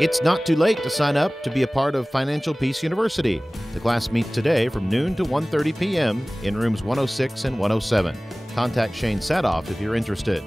It's not too late to sign up to be a part of Financial Peace University. The class meets today from noon to 1:30 p.m. in rooms 106 and 107. Contact Shane Sadoff if you're interested.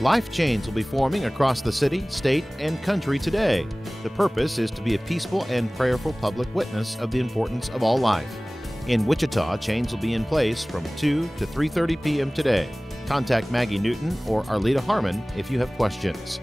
Life chains will be forming across the city, state, and country today. The purpose is to be a peaceful and prayerful public witness of the importance of all life. In Wichita, chains will be in place from 2 to 3:30 p.m. today. Contact Maggie Newton or Arlita Harmon if you have questions.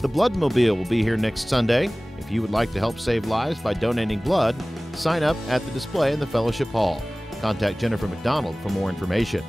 The Bloodmobile will be here next Sunday. If you would like to help save lives by donating blood, sign up at the display in the Fellowship Hall. Contact Jennifer McDonald for more information.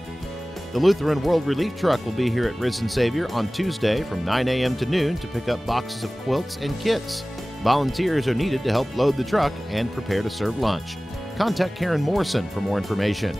The Lutheran World Relief Truck will be here at Risen Savior on Tuesday from 9 a.m. to noon to pick up boxes of quilts and kits. Volunteers are needed to help load the truck and prepare to serve lunch. Contact Karen Morrison for more information.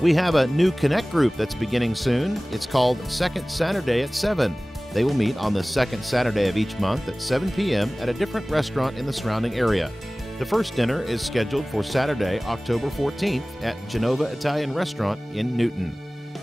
We have a new Connect group that's beginning soon. It's called Second Saturday at 7. They will meet on the second Saturday of each month at 7 p.m. at a different restaurant in the surrounding area. The first dinner is scheduled for Saturday, October 14th at Genova Italian Restaurant in Newton.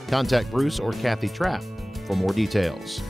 Contact Bruce or Kathy Trapp for more details.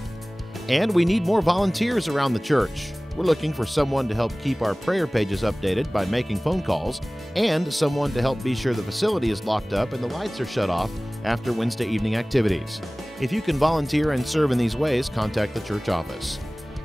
And we need more volunteers around the church. We're looking for someone to help keep our prayer pages updated by making phone calls, and someone to help be sure the facility is locked up and the lights are shut off after Wednesday evening activities. If you can volunteer and serve in these ways, contact the church office.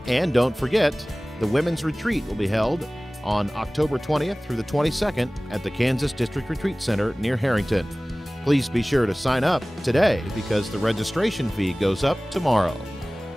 And don't forget, the Women's Retreat will be held on October 20th through the 22nd at the Kansas District Retreat Center near Herington. Please be sure to sign up today because the registration fee goes up tomorrow.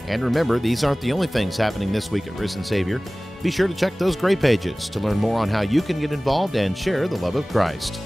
And remember, these aren't the only things happening this week at Risen Savior. Be sure to check those gray pages to learn more on how you can get involved and share the love of Christ.